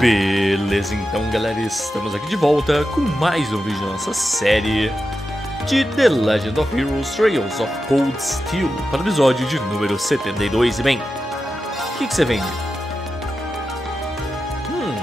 Beleza, então galera, estamos aqui de volta com mais um vídeo da nossa série de The Legend of Heroes Trails of Cold Steel para o episódio de número 72. E bem, o que, que você vende? Hum,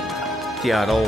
Tiarol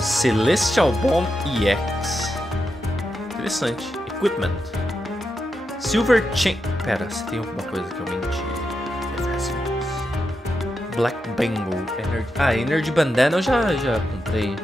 Celestial Bomb EX Interessante, Equipment Silver Chain... Pera, você tem alguma coisa que eu menti? Black Bangle Energy... Ah, Energy Bandana eu já, já comprei.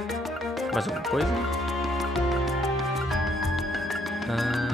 Mais alguma coisa? Ah...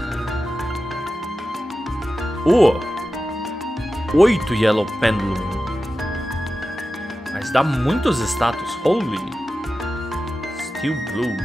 Oh! 8 Yellow Pendulum. Mas dá muitos status. Holy! Steel Blue.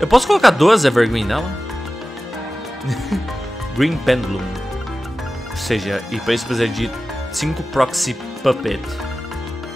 Eu posso colocar duas Evergreen nela? Green Pendulum. Seja, e para isso precisa de 5 Proxy Puppet.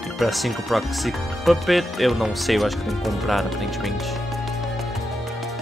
E para 5 Proxy Puppet, eu não sei, eu acho que tenho que comprar aparentemente.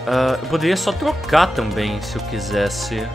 Uh, eu poderia só trocar também se eu quisesse.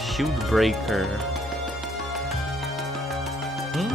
Shield Breaker. Hum.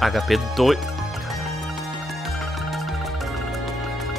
HP 2.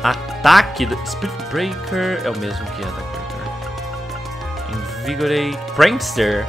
Ataque do Spirit Breaker é o mesmo que Breaker. Invigorate. Prankster.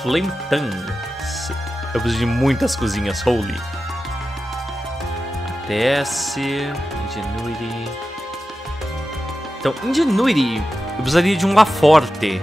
Flame Tongue. Eu preciso de muitas cozinhas. Holy. ATS. Ingenuity. Então, Ingenuity. Eu precisaria de um Laforte.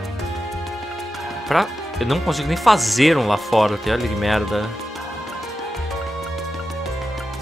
Pra... Eu não consigo nem fazer um Laforte. Olha que merda.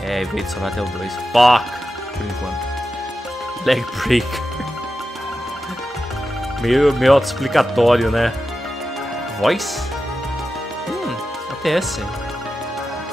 É, veio de sonar até o 2. Fuck! Por enquanto. Leg Breaker. Meio, meio autoexplicatório, né? Voice? Hum, ATS.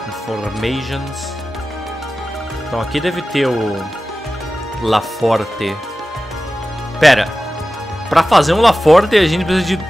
Informations. Então aqui deve ter o Laforte. Pera. Pra fazer um Laforte a gente precisa de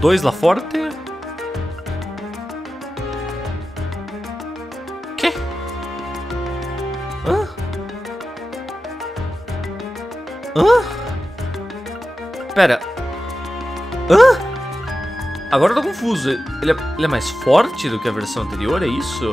dois Laforte? Que? Hã? Hã? Pera. Hã? Agora eu tô confuso. Ele é, ele é mais forte do que a versão anterior, é isso?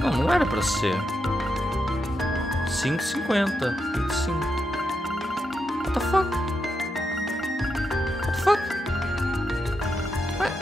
Não, não era pra ser. 5,50. 25. What the fuck? What the fuck? What?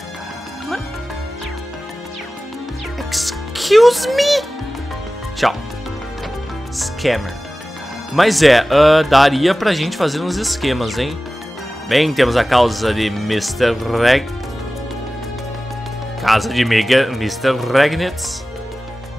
What? Excuse me? Tchau. Scammer. Mas é, uh, daria pra gente fazer uns esquemas, hein? Bem, temos a causa de Mr. Reg... Casa de Mega... Mr. Regnitz.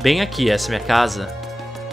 Bem aqui, essa é minha casa.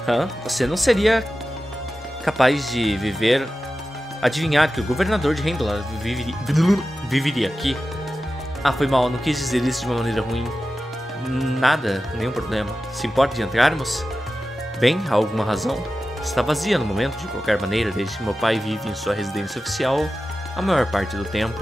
Hã? Você não seria capaz de viver... Adivinhar que o governador de Rendlar viveria, viveria aqui? Ah, foi mal, não quis dizer isso de uma maneira ruim. Nada, nenhum problema. Se importa de entrarmos? Bem, há alguma razão? Está vazia no momento, de qualquer maneira, desde que meu pai vive em sua residência oficial a maior parte do tempo.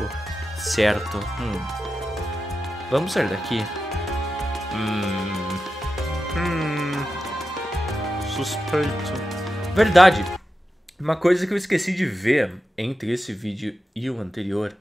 Certo. Hum. Vamos sair daqui. Hum. Hum. Suspeito. Verdade. Uma coisa que eu esqueci de ver entre esse vídeo e o anterior.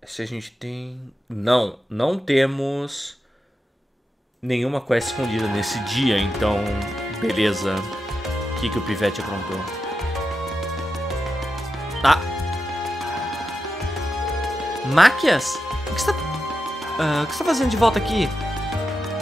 É se a gente tem. Não, não temos nenhuma quest escondida nesse dia, então. Beleza. O que, que o Pivete aprontou? Ah! Maquias? O que você tá... Uh, o que você tá fazendo de volta aqui?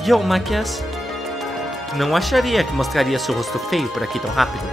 Yo, Maquias? Não acharia que mostraria seu rosto feio por aqui tão rápido.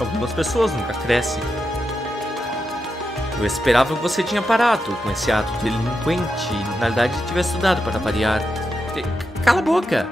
Algumas pessoas nunca crescem. Eu esperava que você tinha parado com esse ato de delinquente e, na verdade, tivesse estudado para variar. Cala a boca!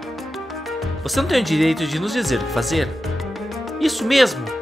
Você não tem o direito de nos dizer o que fazer. Isso mesmo!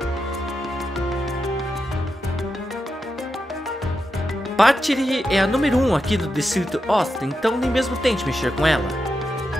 Patiri é a número 1 um aqui do distrito Austin, então nem mesmo tente mexer com ela.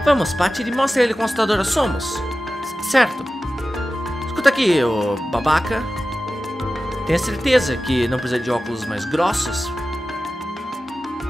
Vamos, Patiri, mostra ele quão assustadora somos. C certo. Escuta aqui, ô babaca. Tenha certeza que não precisa de óculos mais grossos?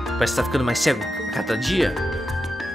Parece estar ficando mais cego a cada dia.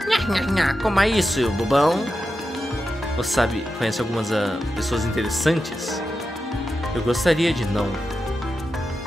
Como é isso, bobão? Você sabe, conhece algumas uh, pessoas interessantes? Eu gostaria de não.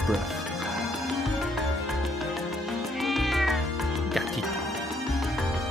breath.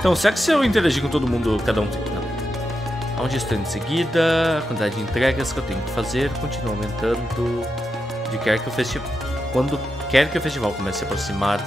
Então, será que se eu interagir com todo mundo, cada um... Não. Onde estou em seguida, a quantidade de entregas que eu tenho que fazer continua aumentando de quer que o festival... Quando quer que o festival comece a se aproximar,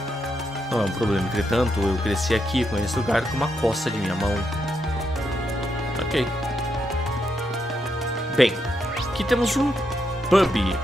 não é um problema. Entretanto, eu cresci aqui com esse lugar com uma coça de minha mão. Ok. Bem, aqui temos um pub.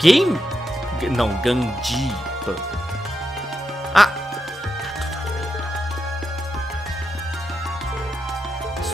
Game... Não, Gandhi Pub.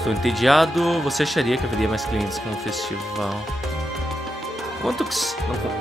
Estou entediado. Você acharia que haveria mais clientes com o festival? Quanto,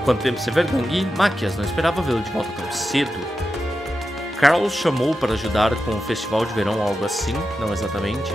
quanto tempo você ver Gangue? Maquias, não esperava vê-lo de volta tão cedo. Carl chamou para ajudar com o festival de verão, algo assim, não exatamente.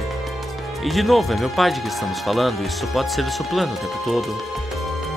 E de novo, é meu pai de que estamos falando, isso pode ser o seu plano o tempo todo.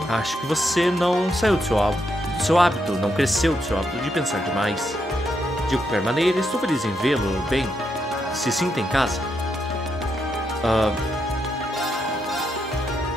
Acho que você não saiu do seu, do seu hábito, não cresceu do seu hábito de pensar demais. De qualquer maneira, estou feliz em vê-lo, bem, se sinta em casa. Uh,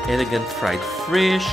elegant Fried Fish.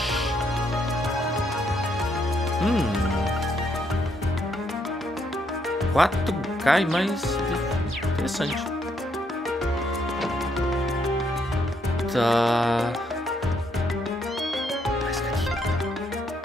Hum. 4K e mais interessante. Tá.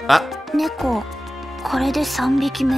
Ah. 猫これで3匹目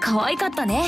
可愛かったね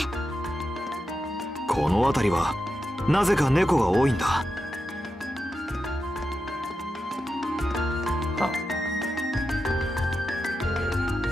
この辺りはなぜか猫が多いんだ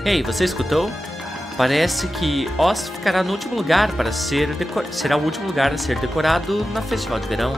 Ei, você escutou? Parece que Oz ficará no último lugar para ser será o último lugar a ser decorado na festival de verão.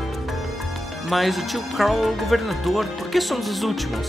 Mas o tio Carl é o governador, por que somos os últimos?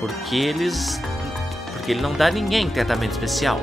Porque eles. Porque ele não dá a ninguém tratamento especial.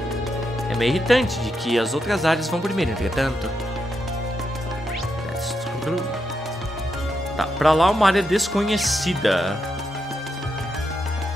É meio irritante de que as outras áreas vão primeiro, entretanto. Tá, pra lá é uma área desconhecida.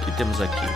O que temos aqui?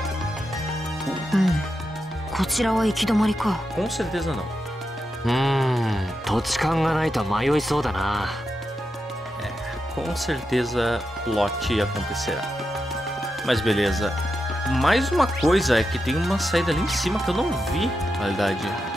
Com certeza não. Hum, é, com certeza lote acontecerá. Mas beleza. Mais uma coisa é que tem uma saída ali em cima que eu não vi, na verdade.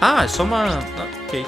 Ah, é só uma... ah, Ok.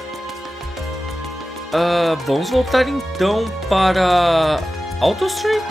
Uh, vamos voltar então para Auto Street?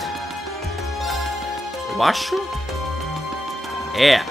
Eu acho. É.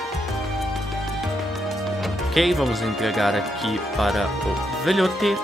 Ok, vamos entregar aqui para o velhote.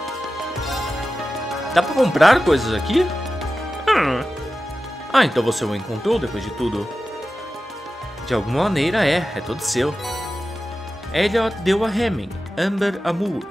Dá para comprar coisas aqui? Hum. Ah, então você o encontrou depois de tudo. De alguma maneira é, é todo seu. Elliot deu a Hemming, Amber Amour.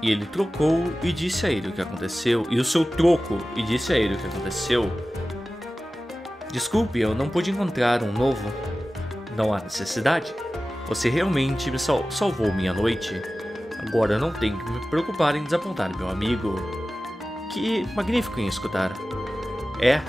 E ele trocou e disse a ele o que aconteceu. E o seu troco e disse a ele o que aconteceu. Desculpe, eu não pude encontrar um novo. Não há necessidade. Você realmente me sal salvou minha noite. Agora não tenho que me preocupar em desapontar meu amigo. Que magnífico em escutar. É,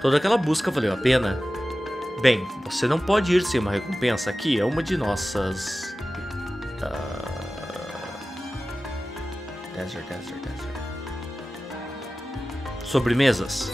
toda aquela busca valeu a pena. Bem, você não pode ir sem uma recompensa. Aqui é uma de nossas. Desert, desert, desert. Sobremesas.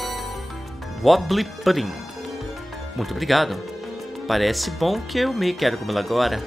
Wobbly Pudding. Muito obrigado. Parece bom que eu me quero comê-la agora.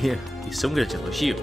Isso é um grande elogio.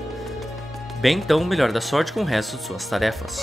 Bem, então, melhor da sorte com o resto de suas tarefas.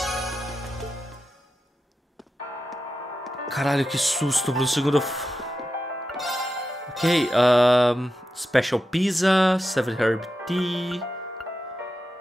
Caralho, que susto pro segundo... Ok, um, Special Pizza, Seven Herb Tea,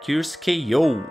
Cures KO.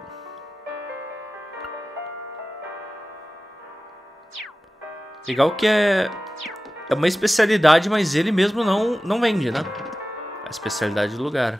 Legal que é é uma especialidade, mas ele mesmo não não vende, né? A especialidade do lugar.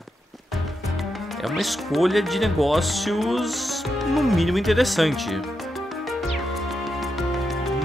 É uma escolha de negócios no mínimo interessante.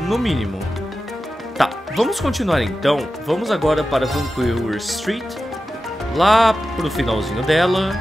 No mínimo. Tá, vamos continuar então. Vamos agora para Vancouver Street lá pro finalzinho dela.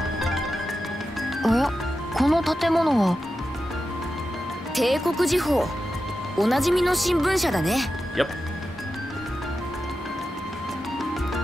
É? Yep.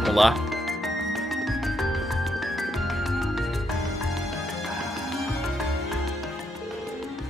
Vamos lá.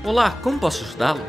Olá, como posso ajudá-lo?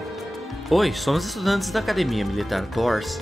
Oi, somos estudantes da Academia Militar Thors.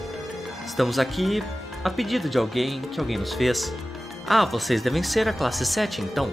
Estamos aqui a pedido de alguém que alguém nos fez. Ah, vocês devem ser a classe 7 então.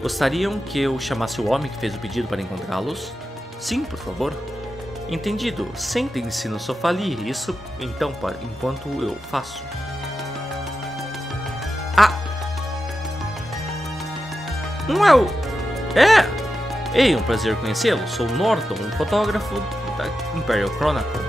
Gostariam que eu chamasse o homem que fez o pedido para encontrá-los? Sim, por favor. Entendido. Sentem-se no sofá ali. Isso então, enquanto eu faço. Ah! Não é o. É! Ei, um prazer conhecê-lo. Sou Norton, um fotógrafo da Imperial Chronicle.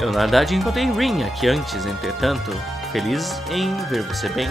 Eu, na verdade, encontrei Rin aqui antes, entretanto. Feliz em ver você bem.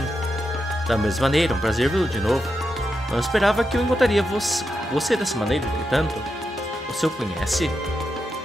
Da mesma maneira, um prazer vê-lo de novo. Não esperava que eu encontraria você, você dessa maneira, entretanto. Você o conhece?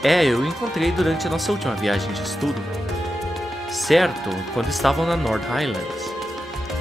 É, eu o encontrei durante a nossa última viagem de estudo. Certo, quando estavam na North Highlands.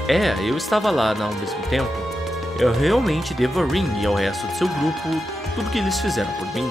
É, eu estava lá ao mesmo tempo. Eu realmente devo a Ring e ao resto do seu grupo tudo que eles fizeram por mim.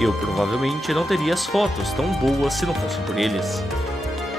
Eu provavelmente não teria as fotos tão boas se não fossem por eles.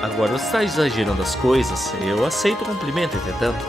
Agora você está exagerando as coisas, eu aceito o cumprimento, entretanto.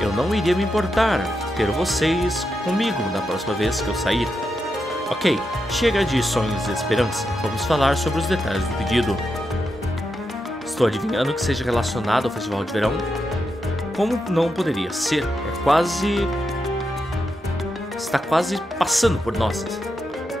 Eu não iria me importar ter vocês comigo na próxima vez que eu sair. Ok, chega de sonhos e esperança, vamos falar sobre os detalhes do pedido. Estou adivinhando que seja relacionado ao festival de verão? Como não poderia ser? É quase. está quase passando por nós.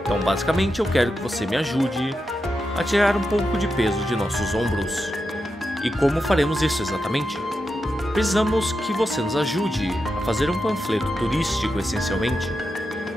Então, basicamente, eu quero que você me ajude a tirar um pouco de peso de nossos ombros. E como faremos isso exatamente? Precisamos que você nos ajude a fazer um panfleto turístico essencialmente.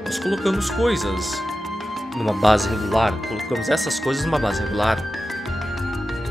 Nós colocamos coisas numa base regular, colocamos essas coisas numa base regular.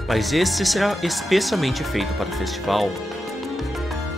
Mas esse será especialmente feito para o festival.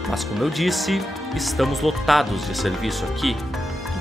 Mas como eu disse, estamos lotados de serviço aqui,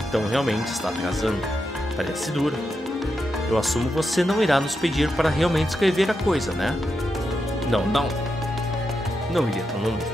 então realmente está atrasando. Parece duro. Eu assumo você não irá nos pedir para realmente escrever a coisa, né? Não, não. Não iria tão longe.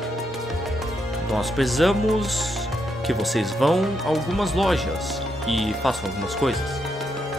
Nós precisamos que vocês vão a algumas lojas e façam algumas coisas.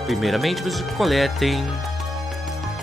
Primeiramente, vocês coletem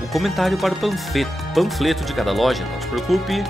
o comentário para o panfleto, panfleto de cada loja. Não se preocupe,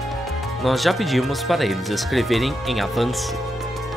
nós já pedimos para eles escreverem em avanço.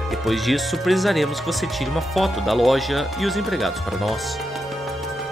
Depois disso, precisaremos que você tire uma foto da loja e os empregados para nós.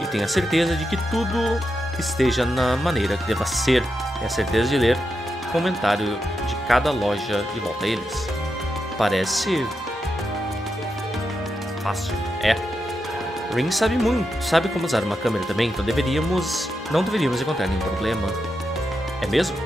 E tenha certeza de que tudo esteja na maneira que deva ser. Tenha certeza de ler comentário de cada loja de volta a eles. Parece. fácil. É. Ring sabe muito, sabe como usar uma câmera também, então deveríamos. não deveríamos encontrar nenhum problema. É mesmo?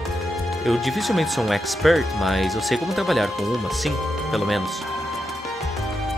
Eu dificilmente sou um expert, mas eu sei como trabalhar com uma, sim, pelo menos.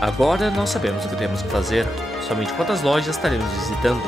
Agora nós sabemos o que temos que fazer. Somente quantas lojas estaremos visitando?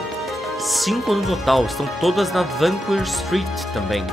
Cinco no total, estão todas na Vanquir Street também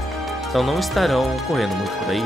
então não estarão correndo muito por aí.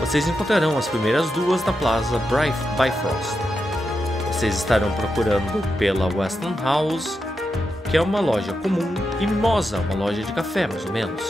Vocês encontrarão as primeiras duas na Plaza Bifrost. Vocês estarão procurando pela Weston House, que é uma loja comum, e Mimosa, uma loja de café mais ou menos.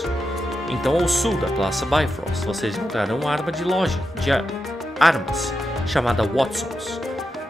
Então ao sul da Plaza Bifrost, vocês encontrarão uma arma de loja de armas chamada Watson's,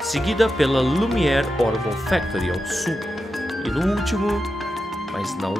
seguida pela Lumiere Automobile Factory ao sul. E no último, mas não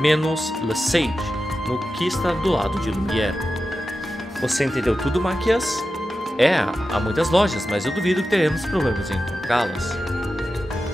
menos, Le Sage, no que está do lado de Lumière. Você entendeu tudo, Maquias? É, há muitas lojas, mas eu duvido que teremos problemas em encontrá-las.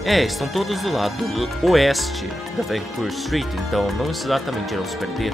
É, estão todos do lado oeste da Vancouver Street, então não exatamente irão se perder.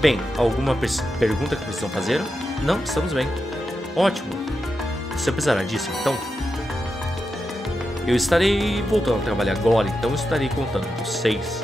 Bem, alguma pergunta que precisam fazer? Não, estamos bem. Ótimo. Você precisará disso, então? Eu estarei voltando a trabalhar agora, então estarei contando vocês.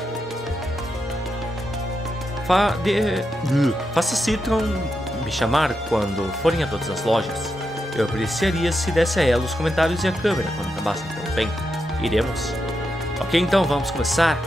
Fa de... Faça Citron me chamar quando forem a todas as lojas. Eu apreciaria se desse a ela os comentários e a câmera quando acabassem então, bem. Iremos. Ok, então vamos começar.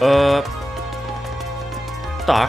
Uh... Tá.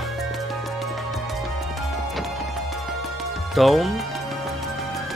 Então,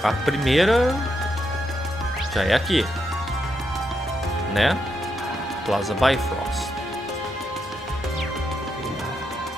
a primeira já é aqui, né? Plaza Bifrost.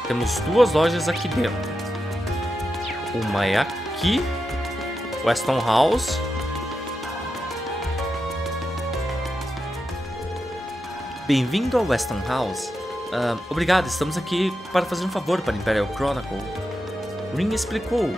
Temos duas lojas aqui dentro. Uma é aqui, Weston House. Bem-vindo ao Weston House. Uh, obrigado, estamos aqui para fazer um favor para Imperial Chronicle. Ring explicou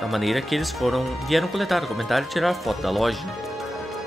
da maneira que eles foram vieram coletar o comentário e tirar foto da loja.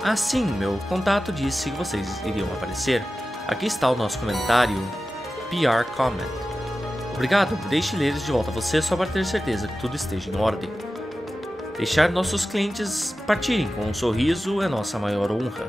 Ah, sim, meu contato disse que vocês iriam aparecer. Aqui está o nosso comentário PR Comment. Obrigado, deixe ler de volta a você só para ter certeza que tudo esteja em ordem. Deixar nossos clientes partirem com um sorriso é nossa maior honra.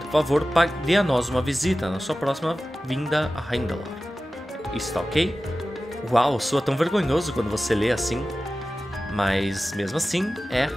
Por favor, dê a nós uma visita na sua próxima vinda a Heimdall. Está ok? Uau, soa tão vergonhoso quando você lê assim. Mas mesmo assim, é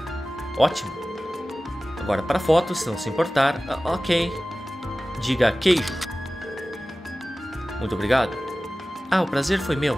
ótimo. Agora para fotos, se não se importar, uh, ok. Diga queijo. Muito obrigado. Ah, o prazer foi meu.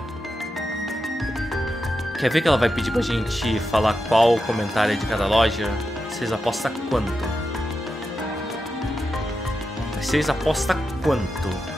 Quer ver que ela vai pedir pra gente falar qual comentário é de cada loja? Vocês apostam quanto? Vocês apostam quanto?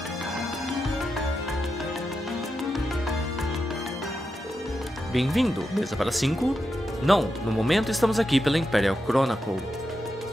Bem-vindo, mesa para 5. Não, no momento estamos aqui pela Imperial Chronicle.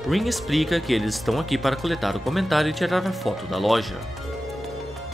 Ring explica que eles estão aqui para coletar o comentário e tirar a foto da loja.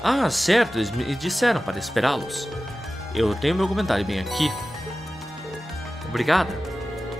Ah, certo, eles me disseram para esperá-los. Eu tenho meu comentário bem aqui. Obrigada.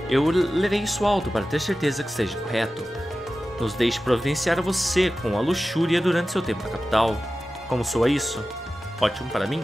Eu lerei isso alto para ter certeza que esteja correto. Nos deixe providenciar você com a luxúria durante seu tempo na capital. Como soa isso? Ótimo para mim?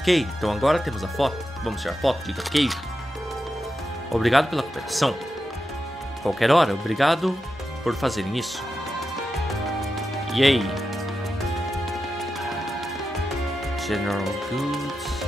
Ok, então agora temos a foto. Vamos tirar foto, diga queijo. Obrigado pela cooperação. Qualquer hora, obrigado por fazerem isso. Yay! General Goods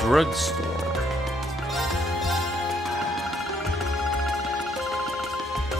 Drugstore.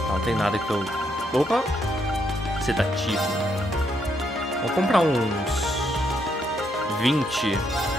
Não tem nada que eu. Opa! Sedativo. Vamos comprar uns 20.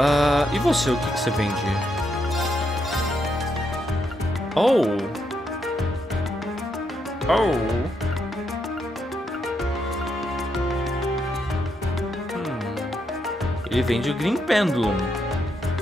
Uh, e você, o que, que você vende? Oh! Oh! Hum. Ele vende o Green Pendulum.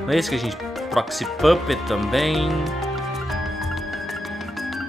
Não é esse que a gente... Proxy Puppet também.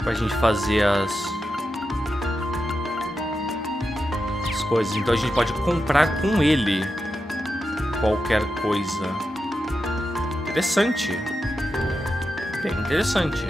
Pra gente fazer as... As coisas. Então a gente pode comprar com ele qualquer coisa. Interessante. Bem interessante.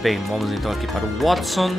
Bem, vamos então aqui para o Watson.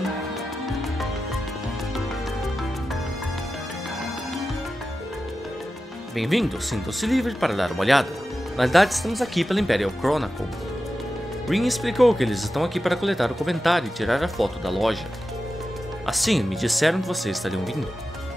Bem-vindo, sinta-se livre para dar uma olhada. Na verdade, estamos aqui pela Imperial Chronicle. Ring explicou que eles estão aqui para coletar o comentário e tirar a foto da loja. Assim, me disseram que vocês estariam vindo.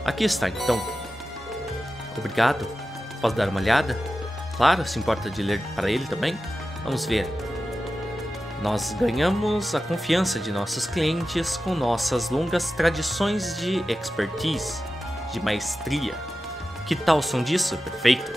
Aqui está então. Obrigado. Posso dar uma olhada? Claro, se importa de ler para ele também? Vamos ver. Nós ganhamos a confiança de nossos clientes com nossas longas tradições de expertise, de maestria. Que tal som disso? Perfeito!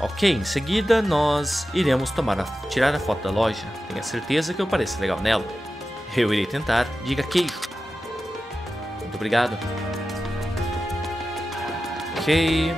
Ok, em seguida nós iremos tomar a, tirar a foto da loja. Tenha certeza que eu pareço legal nela. Eu irei tentar. Diga queijo. Muito obrigado. Ok.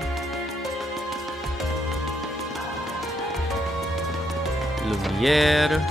Lumière.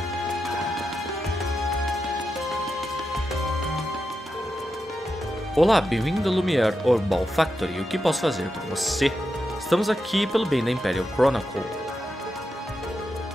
Olá, bem-vindo a Lumière Orbal Factory. O que posso fazer por você? Estamos aqui pelo bem da Imperial Chronicle.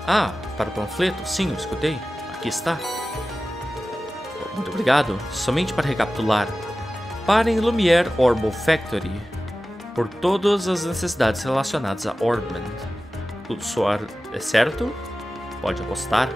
Ah, para o panfleto? Sim, eu escutei. Aqui está. Muito obrigado. Somente para recapitular. Para em Lumière Orbal Factory, por todas as necessidades relacionadas a Orbment. O soar é certo? Pode apostar.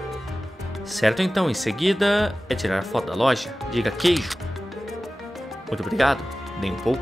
Certo então, em seguida é tirar a foto da loja. Diga queijo. Muito obrigado. Nem um pouco.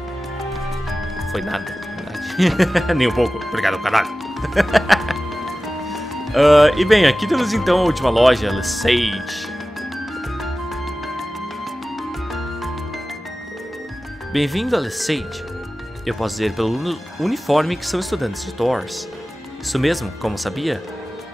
Foi nada, na verdade. Nem um pouco. Obrigado, caralho. uh, e bem, aqui temos então a última loja, Le Sage. Bem-vindo a Le Sage. Eu posso dizer pelo uniforme que são estudantes de Thors. Isso mesmo, como sabia?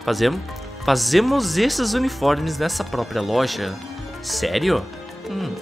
Fazemos, fazemos esses uniformes nessa própria loja. Sério? Hum,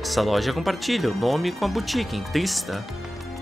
essa loja compartilha o nome com a boutique em Trista.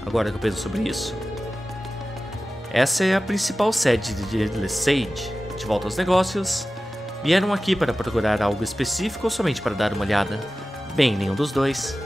Agora que eu penso sobre isso. Essa é a principal sede de Lesage. De volta aos negócios. Vieram aqui para procurar algo específico ou somente para dar uma olhada? Bem, nenhum dos dois.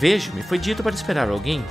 Vejo, me foi dito para esperar alguém.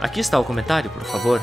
Aqui está o comentário, por favor.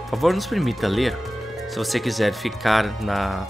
Por favor, nos permita ler. Se você quiser ficar na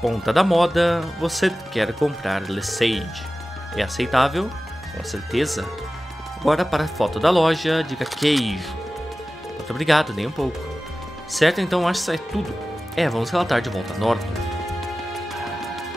ponta da moda, você quer comprar Le Sage. É aceitável? Com certeza. Agora para a foto da loja, diga queijo. Muito obrigado, nem um pouco. Certo, então acho que isso é tudo. É, vamos relatar de volta a Norton.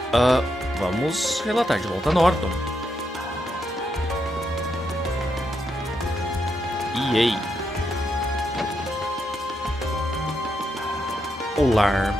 Uh, vamos relatar de volta a Norton. EA. Olá.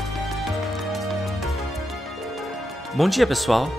Bom dia, pessoal.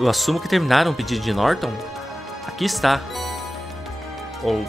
Eu assumo que terminaram o pedido de Norton? Aqui está. Ou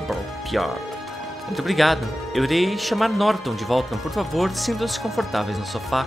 pior. Muito obrigado. Eu irei chamar Norton de volta. Por favor, sintam-se confortáveis no sofá.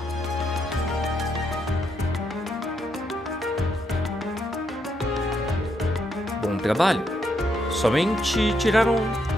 Bom trabalho. Somente tiraram...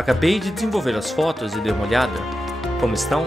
acabei de desenvolver as fotos e dei uma olhada. Como estão?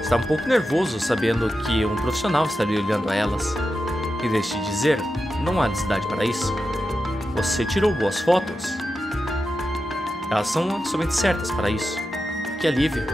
Está um pouco nervoso sabendo que um profissional estaria olhando a elas. E deixe de dizer, não há necessidade para isso. Você tirou boas fotos? Elas são somente certas para isso. Que alívio.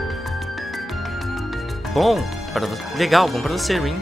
Bom, para. Legal, bom para você, Rin.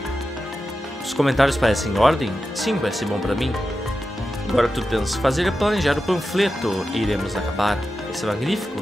Os comentários parecem em ordem? Sim, parece bom para mim. Agora tudo temos que fazer é planejar o panfleto e iremos acabar. Isso é magnífico.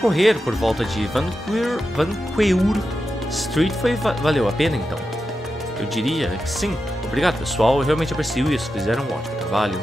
Correr por volta de Vanqueur Street foi valeu a pena então? Eu diria que sim. Obrigado pessoal, eu realmente aprecio isso, fizeram um ótimo trabalho.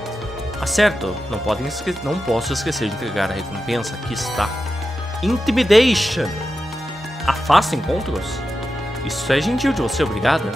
Acerto, não, podem não posso esquecer de entregar a recompensa, aqui está. Intimidation! Afasta encontros? Isso é gentil de você, obrigada.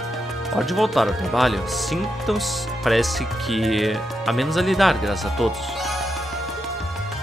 Hora de voltar ao trabalho. Sintam-se, parece que há menos a lidar, graças a todos.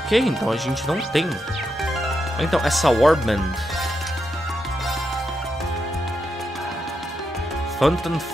Ok, então a gente não tem. Então, essa Warband.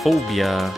Phobia.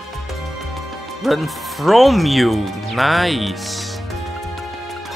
Run from you. Nice.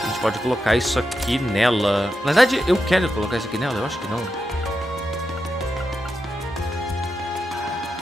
A gente pode colocar isso aqui nela. Na verdade, eu quero colocar isso aqui nela. Eu acho que não.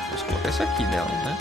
Vamos colocar isso aqui nela, né?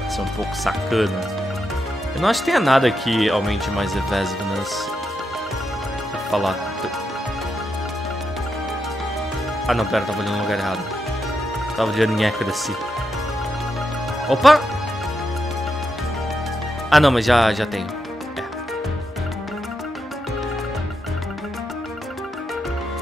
Vai ser um pouco sacana. Eu não acho que tenha nada que aumente mais evasiveness. Vou falar... Ah não, pera, tava olhando no lugar errado. Tava olhando em accuracy. Opa! Ah, não, mas já, já tenho. É.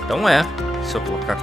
Então é. Se eu colocar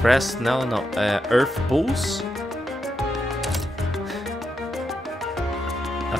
Press, não, não. É Earth Pulse.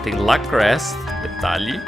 Tem Lacrest, detalhe.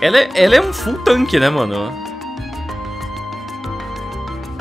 Ela é, ela é um full tanque, né, mano?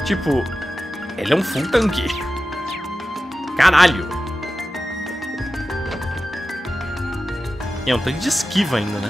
Tipo, ela é um full tanque. Caralho. É um tanque de esquiva ainda, né?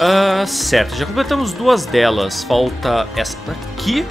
Uh, certo, já completamos duas delas. Falta essa daqui.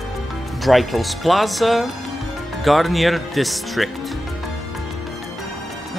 Drykels Plaza, Garnier District.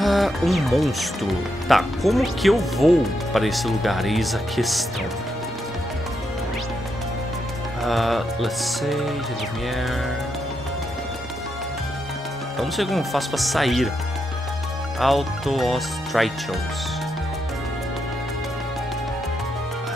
Uh, um monstro. Tá, como que eu vou para esse lugar? Eis a questão. Uh, let's say, Redimier. Eu não sei como eu faço para sair. Auto Ostrichels.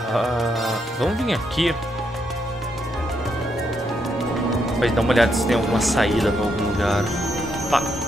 Uh, vamos vir aqui. Vai dar uma olhada se tem alguma saída para algum lugar. Pá.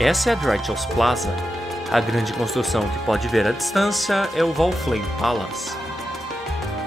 Essa é a Drychels Plaza. A grande construção que pode ver à distância é o Valflame Palace.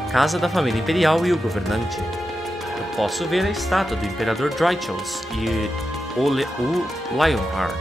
Casa da família imperial e o governante. Eu posso ver a estátua do Imperador Drychels e o, Le o Lionheart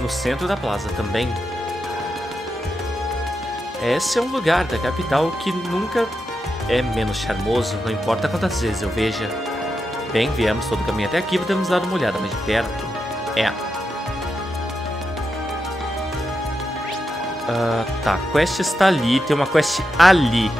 no centro da plaza também. Esse é um lugar da capital que nunca é menos charmoso, não importa quantas vezes eu veja. Bem, viemos todo o caminho até aqui, podemos dar uma olhada mais de perto. É. Uh, tá, quest está ali, tem uma quest ali.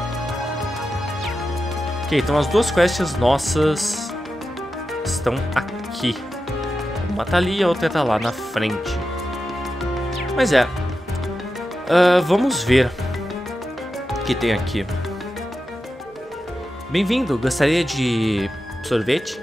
Ok, então as duas quests nossas estão aqui. Uma tá ali e a outra tá lá na frente. Mas é. Uh, vamos ver que tem aqui. Bem-vindo, gostaria de sorvete?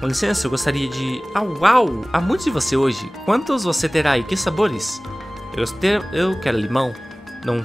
Com licença, eu gostaria de... Ah, uau! Há muitos de você hoje. Quantos você terá e que sabores? Eu, eu quero limão. Não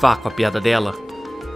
vá com a piada dela.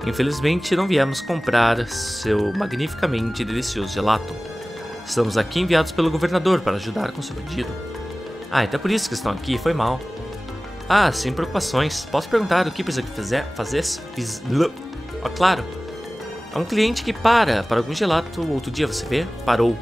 Infelizmente, não viemos comprar seu magnificamente delicioso gelato. Estamos aqui enviados pelo governador para ajudar com seu pedido. Ah, então é por isso que estão aqui, foi mal. Ah, sem preocupações. Posso perguntar o que precisa fazer? Fazer? Fiz... Ah, claro. Há um cliente que para para algum gelato. Outro dia você vê? Parou.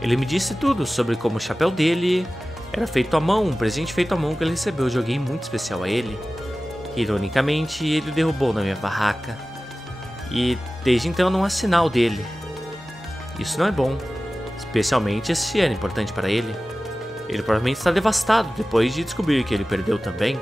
Ele me disse tudo sobre como o chapéu dele era feito à mão, um presente feito à mão que ele recebeu de alguém muito especial a ele. Ironicamente, ele o derrubou na minha barraca. E desde então não há sinal dele. Isso não é bom, especialmente se era importante para ele. Ele provavelmente está devastado depois de descobrir que ele perdeu também.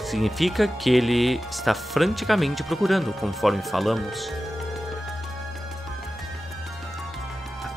Significa que ele está franticamente procurando, conforme falamos.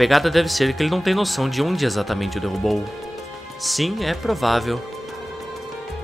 pegada deve ser que ele não tem noção de onde exatamente o derrubou. Sim, é provável.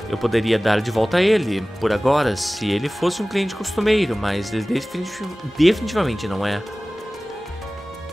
Eu poderia dar de volta a ele, por agora, se ele fosse um cliente costumeiro, mas ele definitivamente não é.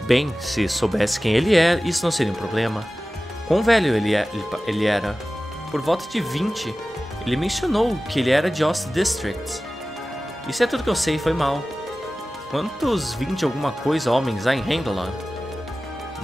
Bem, se soubesse quem ele é, isso não seria um problema. Quão velho ele, é, ele era? Por volta de 20, ele mencionou que ele era de Ost District. Isso é tudo que eu sei, foi mal. Quantos 20 alguma coisa homens há em Handlan?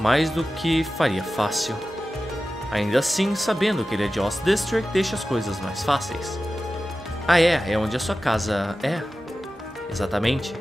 mais do que faria fácil. Ainda assim, sabendo que ele é de Ost District deixa as coisas mais fáceis. Ah é, é onde a sua casa é. Exatamente.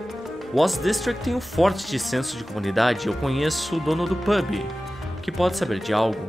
O Ost District tem um forte senso de comunidade eu conheço o dono do pub, que pode saber de algo.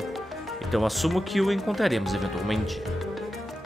Então assumo que o encontraremos eventualmente.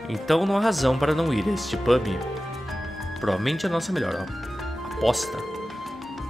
Então não há razão para não ir a este pub. Provavelmente a nossa melhor aposta.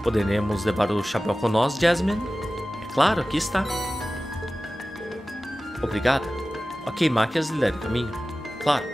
Poderemos levar o chapéu com nós, Jasmine? Claro, aqui está. Obrigada. Ok, máquinas liderem o caminho. Claro.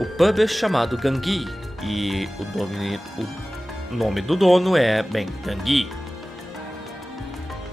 O pub é chamado Gangui e o nome, o nome do dono é, bem, Gangui.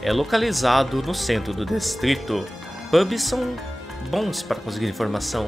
É localizado no centro do distrito. Pubs são bons para conseguir informação.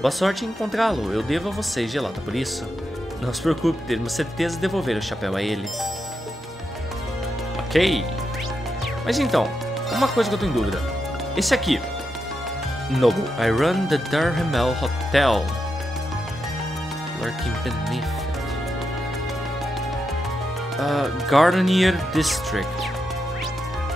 Boa sorte em encontrá-lo, eu devo a você gelado por isso. Não se preocupe, teremos certeza de devolver o chapéu a ele. Ok. Mas então, uma coisa que eu tô em dúvida. Esse aqui. Noble, I run the Darhamel Hotel. Lurking beneath. Uh, Gardenier District.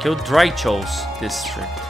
Que é o Drychos District.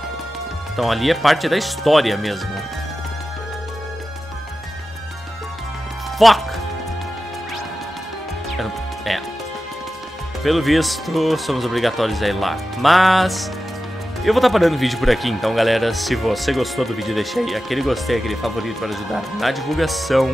Então ali é parte da história mesmo. Fuck! É. Pelo visto, somos obrigatórios a ir lá. Mas eu vou estar tá parando o vídeo por aqui, então galera, se você gostou do vídeo, deixa aí aquele gostei, aquele favorito para ajudar na divulgação.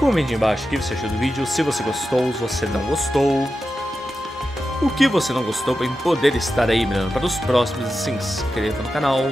Comente embaixo o que você achou do vídeo, se você gostou, se você não gostou. O que você não gostou para poder estar aí mirando para os próximos se inscreva no canal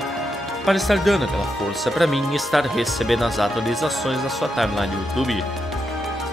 para estar dando aquela força para mim e estar recebendo as atualizações na sua timeline do YouTube.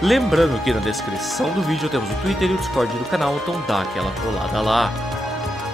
Lembrando que na descrição do vídeo temos o Twitter e o Discord do canal, então dá aquela colada lá.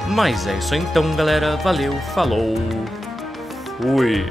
Mas é isso então, galera. Valeu, falou, fui.